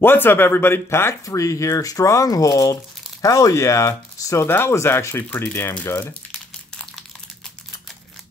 What's up, everybody? Pack three here, Stronghold. Hell yeah. So that was actually pretty damn good.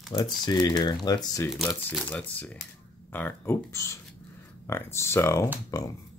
Let's see here. Let's see. Let's see. Let's see. All right. Oops. All right. So, boom.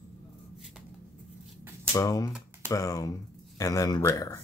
Boom. Boom. And then rare.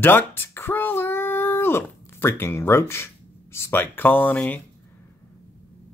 Duct crawler. Little freaking roach. Spike colony.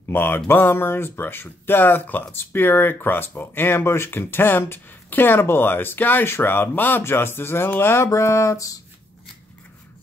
Mogg Bombers, Brush with Death, Cloud Spirit, Crossbow Ambush, Contempt, Cannibalize, Sky Shroud, Mob Justice, and Lab Rats.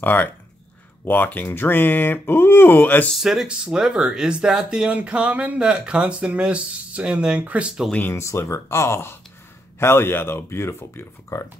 Alright. Walking Dream. Ooh, Acidic Sliver. Is that the uncommon? That Constant Mists and then Crystalline Sliver. Oh, hell yeah, though. Beautiful, beautiful card.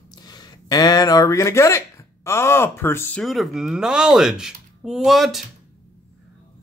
And are we going to get it? Oh, Pursuit of Knowledge. What?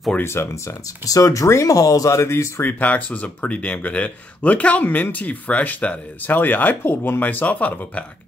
47 cents. So Dream Halls out of these three packs was a pretty damn good hit. Look how minty fresh that is. Hell yeah, I pulled one myself out of a pack.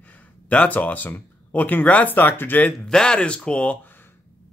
That's awesome. Well, congrats, Dr. J. That is cool.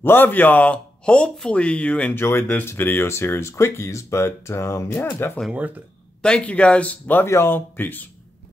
Love y'all. Hopefully you enjoyed this video series quickies, but um, yeah, definitely worth it. Thank you guys. Love y'all. Peace.